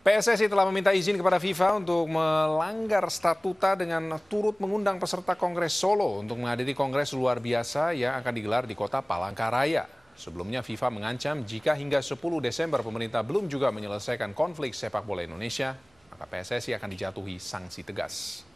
PSSI telah meminta izin kepada FIFA untuk melanggar statuta dengan turut mengundang peserta Kongres Solo untuk menghadiri Kongres luar biasa yang akan digelar di kota Palangkaraya. Sebelumnya FIFA mengancam jika hingga 10 Desember pemerintah belum juga menyelesaikan konflik sepak bola Indonesia, maka PSSI akan dijatuhi sanksi tegas.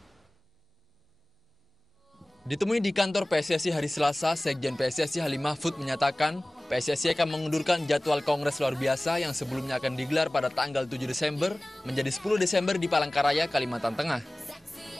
Ditemui di kantor PSSI hari Selasa, Sekjen PSSI Halim Mahfud menyatakan PSSI akan mengundurkan jadwal Kongres luar biasa yang sebelumnya akan digelar pada tanggal 7 Desember menjadi 10 Desember di Palangkaraya, Kalimantan Tengah.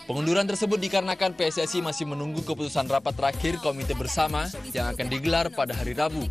Pengunduran tersebut dikarenakan PSSI masih menunggu keputusan rapat terakhir komite bersama yang akan digelar pada hari Rabu.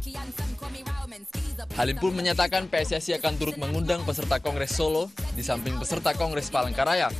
Halim pun menyatakan PSSI akan turut mengundang peserta Kongres Solo di samping peserta Kongres Palangkaraya.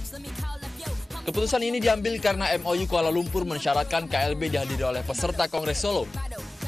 Keputusan ini diambil karena MOU Kuala Lumpur mensyaratkan KLB dihadiri oleh peserta Kongres Solo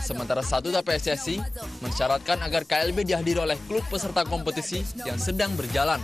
Sementara statuta PSSI mensyaratkan agar KLB dihadiri oleh klub peserta kompetisi yang sedang berjalan.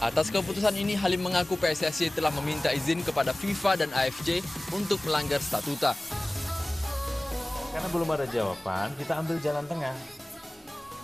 Atas keputusan ini, Halim mengaku PSSI telah meminta izin kepada FIFA dan AFC untuk melanggar statuta. Karena belum ada jawaban, kita ambil jalan tengah.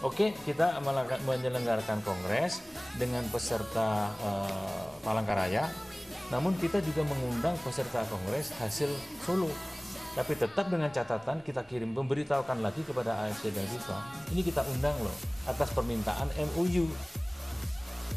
Oke, kita menyelenggarakan kongres dengan peserta uh, Palangkaraya, namun kita juga mengundang peserta kongres hasil Solo tapi tetap dengan catatan kita kirim memberitahukan lagi kepada AFC dan FIFA. Ini kita undang loh atas permintaan MUU.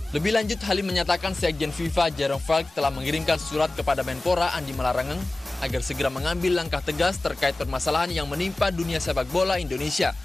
Lebih lanjut, Halim menyatakan Sekjen FIFA Jerome Falk telah mengirimkan surat kepada Menpora Andi Malarangeng agar segera mengambil langkah tegas terkait permasalahan yang menimpa dunia sepak bola Indonesia.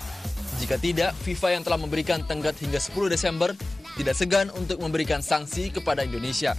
Jika tidak, FIFA yang telah memberikan tenggat hingga 10 Desember tidak segan untuk memberikan sanksi kepada Indonesia.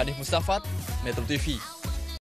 Hanif Mustafat, Metro TV.